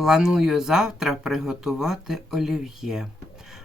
Планую завтра приготувати олів'є,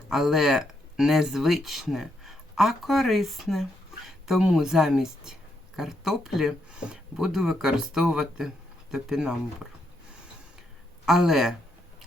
але не звичне, а корисне. Тому замість картоплі буду використовувати топінамбур. Але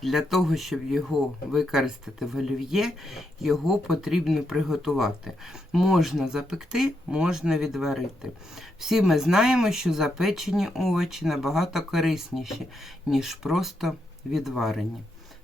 для того, щоб його використати в олів'є, його потрібно приготувати. Можна запекти, можна відварити. Всі ми знаємо, що запечені овочі набагато корисніші, ніж просто відварені.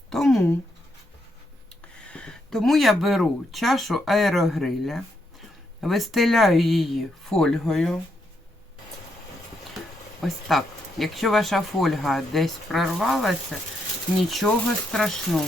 Тому, тому я беру чашу аерогриля, вистеляю її фольгою. Ось так. Якщо ваша фольга десь прорвалася, нічого страшного.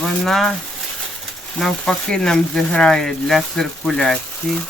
Вона навпаки нам зіграє для циркуляції.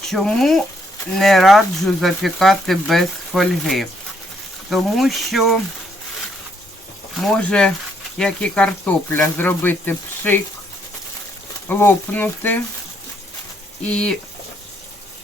Чому не раджу запікати без фольги? Тому що може, як і картопля, зробити пшик, лопнути, і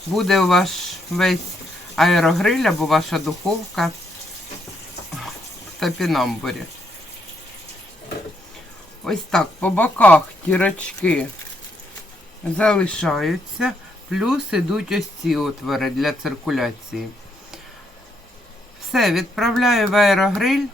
буде ваш весь аерогриль або ваша духовка в топінамбурі. Ось так, по боках дірочки залишаються, плюс ідуть ось ці отвори для циркуляції. Все, відправляю в аерогриль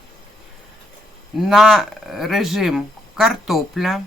на режим картопля,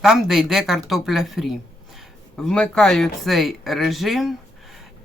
там, де йде картопля фрі. Вмикаю цей режим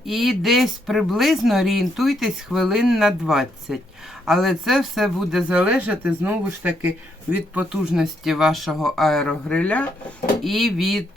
і десь приблизно орієнтуйтесь хвилин на 20. Але це все буде залежати знову ж таки від потужності вашого аерогриля і від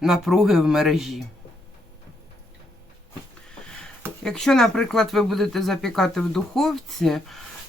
напруги в мережі. Якщо, наприклад, ви будете запікати в духовці,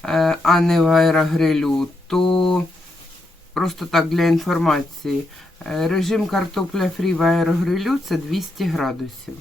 е, а не в аерогрилю, то просто так для інформації, е, режим картопля фрі в аерогрилю це 200 градусів.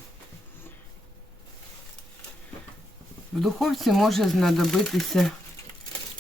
В духовці може знадобитися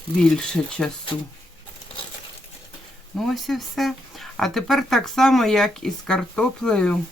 більше часу. Ну, ось і все. А тепер так само, як і з картоплею,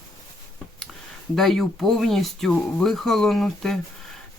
даю повністю вихолонути.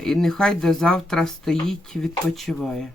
І нехай до завтра стоїть, відпочиває.